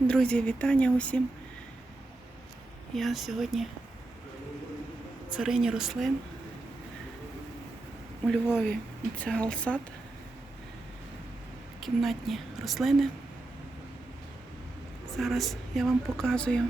Друзі, вітання усім. Я сьогодні царині рослин у Львові. Це галсад, кімнатні рослини. Зараз я вам показую.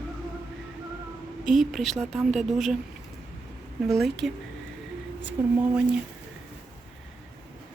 І прийшла там, де дуже великі, сформовані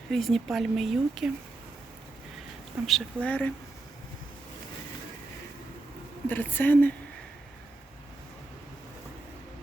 різні пальми юки, там шефлери драцени.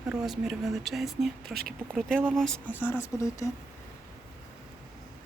Розміри величезні. Трошки покрутила вас, а зараз буду йти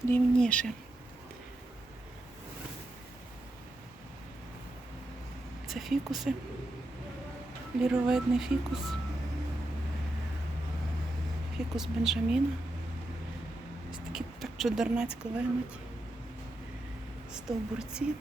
рівніше. Це фікуси. Ліровидний фікус. Фікус Бенджаміна. Ось такі так чудернацько вигнуті. Стовбурці.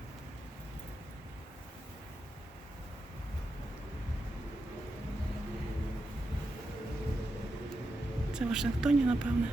Це в Вашингтоні, напевне.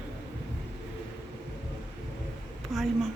Пальма.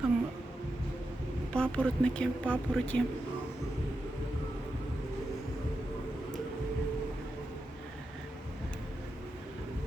Там папоротники, папороті.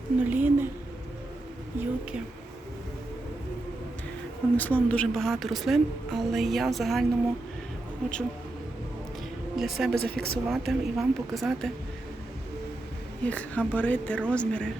Нуліни, юки. Одним словом, дуже багато рослин, але я в загальному хочу для себе зафіксувати і вам показати їх габарити, розміри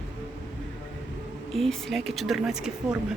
і всілякі чудернацькі форми.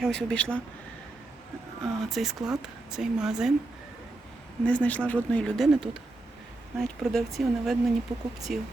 Я ось обійшла цей склад, цей магазин. Не знайшла жодної людини тут. Навіть продавців не видно ні покупців.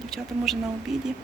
Дівчата, може, на обіді.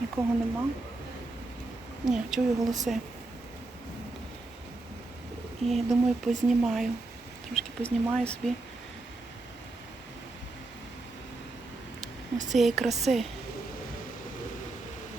Нікого нема. Ні, чую голоси. І думаю, познімаю. Трошки познімаю собі ось цієї краси.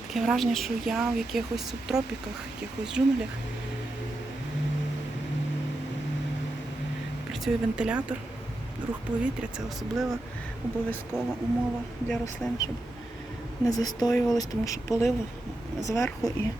Таке враження, що я в якихось субтропіках, якихось джунглях. Працює вентилятор, рух повітря це особлива обов'язкова умова для рослин, щоб не застоювалось, тому що полив зверху і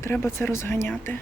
треба це розганяти,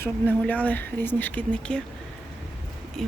щоб не гуляли різні шкідники і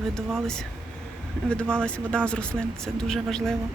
видувалась вода з рослин. Це дуже важливо.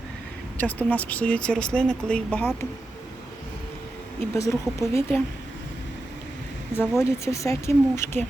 Часто в нас псуються рослини, коли їх багато. І без руху повітря заводяться всякі мушки.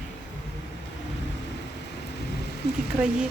Такі краї,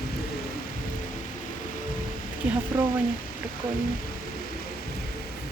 такі гафровані, прикольні.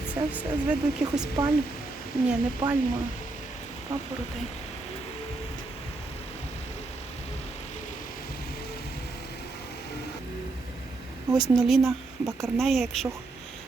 Це все з виду якихось пальм. Ні, не пальма, а папоротей. Ось нуліна бакарнея, якщо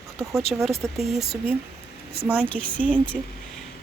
хто хоче виростити її собі з маленьких сіянців.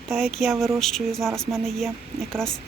Так як я вирощую, зараз в мене є якраз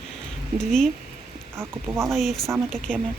дві, а купувала їх саме такими.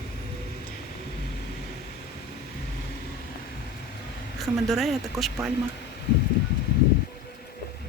Хамедорея також пальма.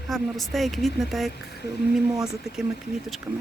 Гарно росте і квітне, так як мімоза такими квіточками.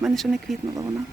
У мене ще не квітнула вона.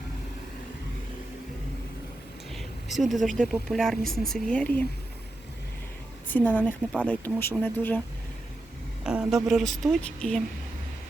Всюди завжди популярні сансев'єрії. Ціни на них не падають, тому що вони дуже е, добре ростуть і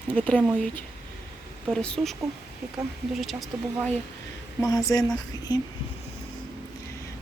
витримують пересушку, яка дуже часто буває в магазинах і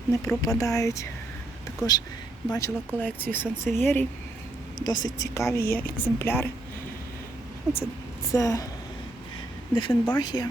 не пропадають. Також бачила колекцію сансев'єрій. Досить цікаві є екземпляри. Оце це Дефенбахія.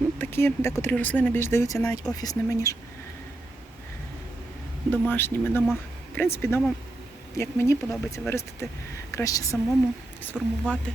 Ну, такі декотрі рослини більш даються навіть офісними, ніж домашніми. Дома. В принципі, вдома, як мені подобається, виростити краще самому, сформувати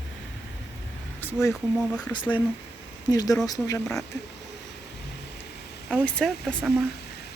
в своїх умовах рослину, ніж дорослу вже брати. А ось це та сама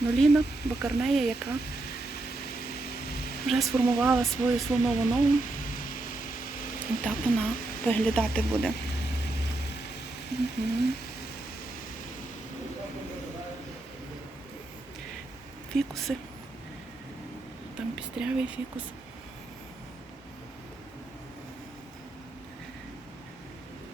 нуліна, бакарнея, яка вже сформувала свою слонову ногу. І так вона виглядати буде. Угу. Фікуси. Там пістрявий фікус.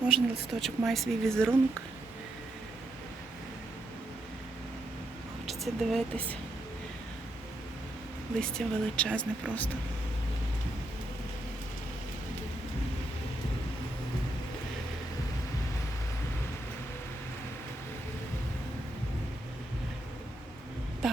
Кожен листочок має свій візерунок. Хочеться дивитись. Листя величезне просто.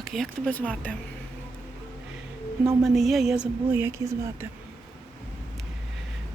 Так, як тебе звати? Вона в мене є, я забула, як її звати.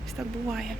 Ось так буває.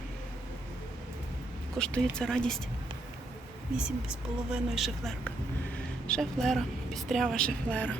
Коштує ця радість. Вісім з половиною шефлерка. Шефлера, пістрява шефлера.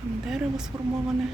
Там дерево сформоване.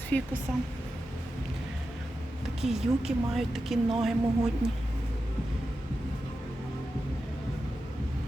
З фікуса. Такі юки мають, такі ноги могутні.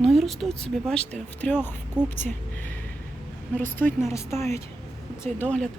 Ну і ростуть собі, бачите, в трьох, в купці. Ростуть, наростають. Цей догляд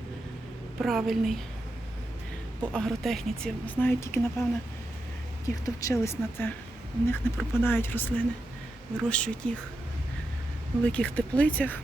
правильний по агротехніці. Знають тільки, напевне, ті, хто вчились на це. У них не пропадають рослини, вирощують їх в великих теплицях,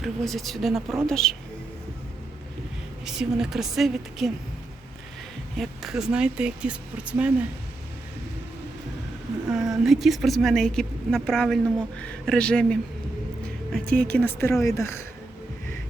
привозять сюди на продаж. І всі вони красиві, такі, як знаєте, як ті спортсмени. Е, Не ті спортсмени, які на правильному режимі, а ті, які на стероїдах.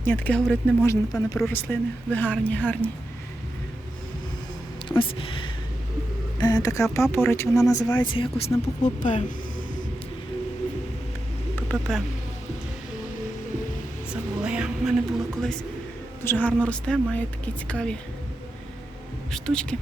Ні, таке говорити не можна, напевно, про рослини. Ви гарні, гарні. Ось е, така папороть, вона називається якось на букву П. ППП. Забула я. У мене було колись дуже гарно росте, має такі цікаві штучки.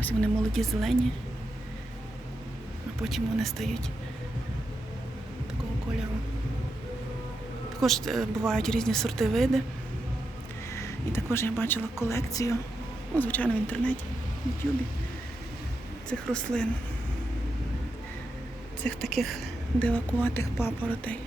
Ось вони молоді зелені, потім вони стають такого кольору. Також е, бувають різні сорти види. І також я бачила колекцію, ну, звичайно, в інтернеті, в Ютубі цих рослин, цих таких дивакуватих папоротей.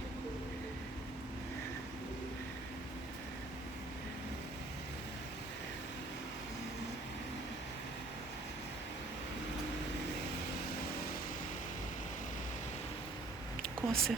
Коси.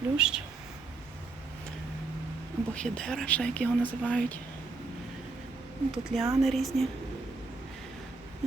Плющ. Або хідера, ще як його називають. Ну, Тут ліани різні.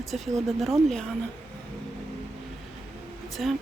Це філодендрон ліана. Це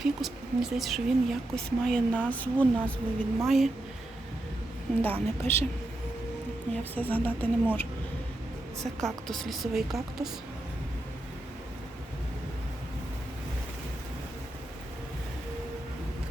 фікус, мені здається, що він якось має назву, назву він має. Да, не пише. Я все згадати не можу. Це кактус, лісовий кактус.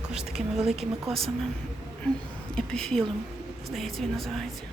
Також з такими великими косами. Епіфілом, здається, він називається.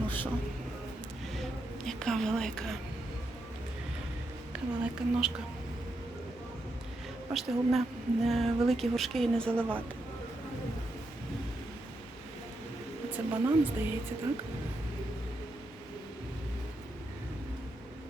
Ну що, яка велика. Яка велика ножка. Бачите, головне, не великі горшки і не заливати. Це банан, здається, так?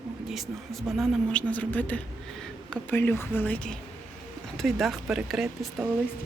О, дійсно, з банана можна зробити капелюх великий. Той дах перекрити з того листя.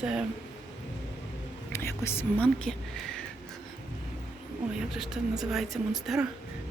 Це якось манки. Ой, як же ж це називається монстера?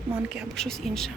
Манки або щось інше.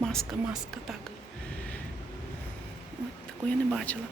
Маска, маска, так. Таку я не бачила.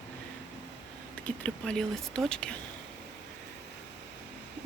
Такі трипалі листочки.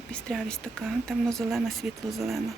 Пістрявість така, темно-зелена, світло-зелена.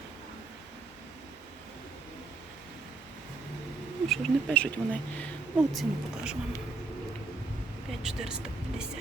Ну що ж, не пишуть вони. О, ціну покажу вам. 5450.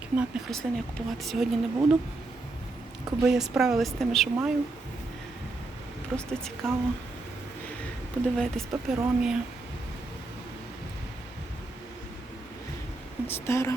Кімнатних рослин я купувати сьогодні не буду. Коби я справилась з тими, що маю. Просто цікаво подивитись паперомія. Монстера.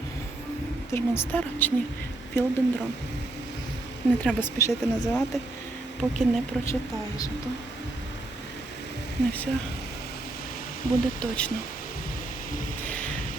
Це ж монстера чи ні? Філодендрон. Не треба спішити називати, поки не прочитаєш, а то не все буде точно.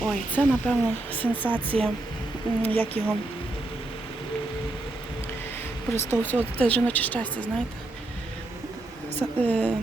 Ой, це, напевно, сенсація, як його. Просто всього це жіноче щастя, знаєте. Е,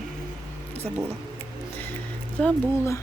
забула. Забула.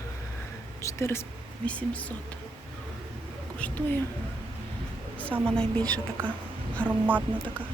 4800 коштує. Сама найбільша така, громадна така.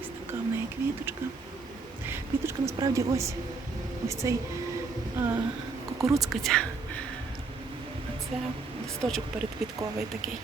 Ось така в неї квіточка. Квіточка насправді ось ось цей е, кукурудзка ця. Це листочок передквітковий такий.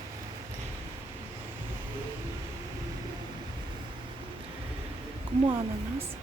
Кому ананас?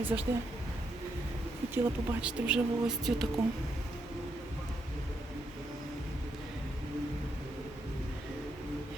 Ось завжди хотіла побачити вживу ось цю таку.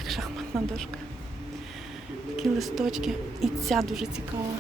Як шахматна дошка. Такі листочки. І ця дуже цікава.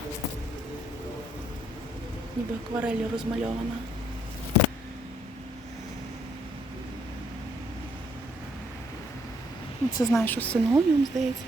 Ніби акварелью розмальована. Ну, Це знаю, що з сингоніум, здається.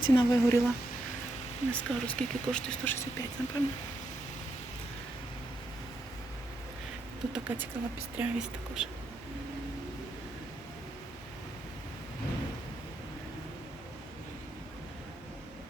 Ціна вигоріла. Не скажу, скільки коштує 165, напевно. Тут така цікава пістрявість також.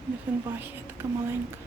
Дефенбахія така маленька.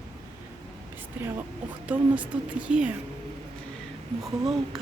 Пістрява. О, хто в нас тут є? Мухоловка.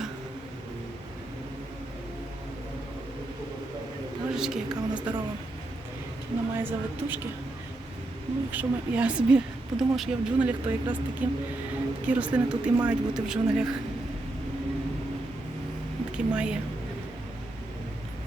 Божечки, яка вона здорова. Вона має завитушки. Ну, якщо ми, я собі подумала, що я в джунглях, то якраз такі, такі рослини тут і мають бути в джунглях. Такі має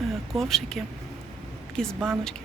е, ковшики, такі з баночки.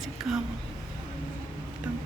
Цікаво. Там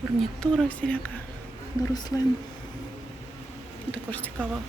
фурнітура всіляка до рослин. Ну, Також цікава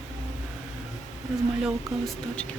розмальовка листочків.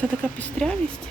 Це така пістрявість.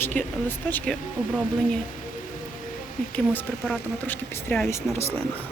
Трошки листочки оброблені якимось препаратом, а трошки пістрявість на рослинах.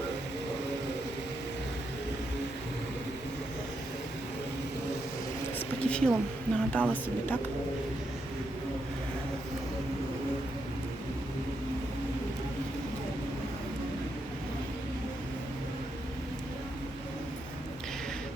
З патіфілом нагадала собі, так?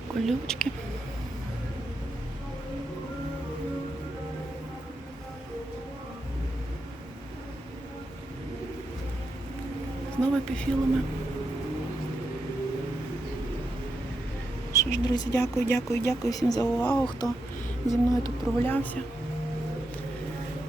Колючки. Що ж, друзі, дякую, дякую, дякую всім за увагу, хто зі мною тут прогулявся.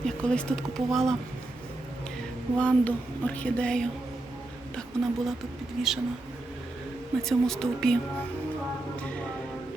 Я колись тут купувала ванду, орхідею. Так вона була тут підвішена на цьому стовпі.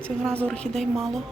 Цього разу орхідей мало.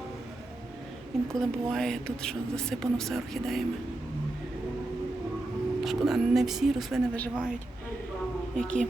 Інколи буває тут, що засипано все орхідеями. Шкода, не всі рослини виживають, які,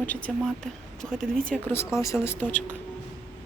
хочеться мати. Слухайте, дивіться, як розклався листочок.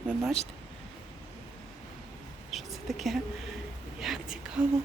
Ви бачите? Що це таке? Як цікаво.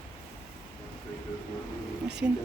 Ось він,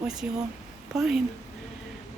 ось його пагін.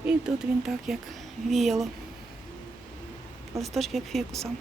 І тут він так як віяло. Листочки як фікуса.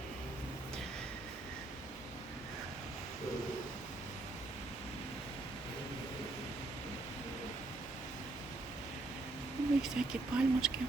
Ну і всякі пальмочки.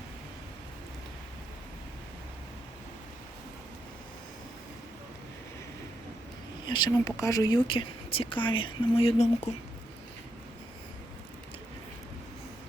Я ще вам покажу юки цікаві, на мою думку.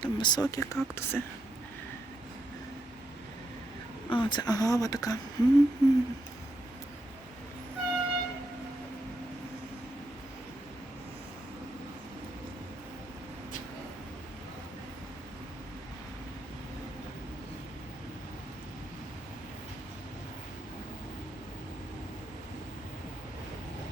Там високі кактуси. А, це агава така. Це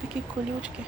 такі колючки.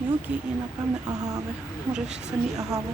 Юки і, напевне, агави. Може, ще самі агави.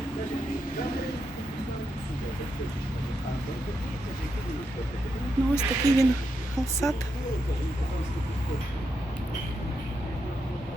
Ну, ось такий він халсат.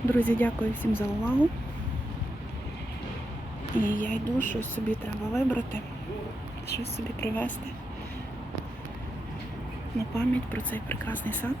Друзі, дякую всім за увагу. І я йду, щось собі треба вибрати, щось собі привезти на пам'ять про цей прекрасний сад.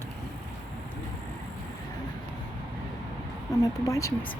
А ми побачимось.